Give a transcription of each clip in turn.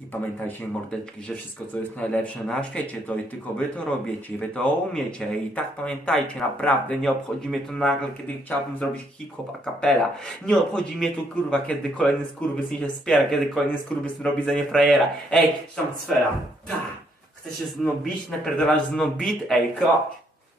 I pamiętajcie, mordeczki, że wszystko, co jest najlepsze na świecie, to i tylko wy to robicie, wy to umiecie. I tak pamiętajcie, naprawdę nie obchodzi mnie to nagle, kiedy chciałbym zrobić hip-hop a capella. Nie obchodzi mnie to, kurwa, kiedy kolejny skurwysyn się wspiera, kiedy kolejny skurwysyn robi za nie frajera. Ej, sfera. Tak. Chcesz się znobić, napierdalasz znobit? Ej, chodź.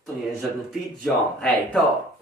To nie jest żaden fit, John. Ej, to.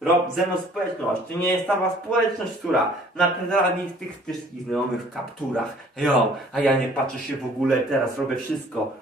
Rob ze mną społeczność. To nie jest ta społeczność, która napierdala mi tych wszystkich znajomych w kapturach. Jo, a ja nie patrzę się w ogóle, teraz robię wszystko.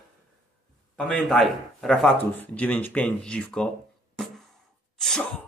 Pamiętaj, Rafatus 95 dziwko. Co?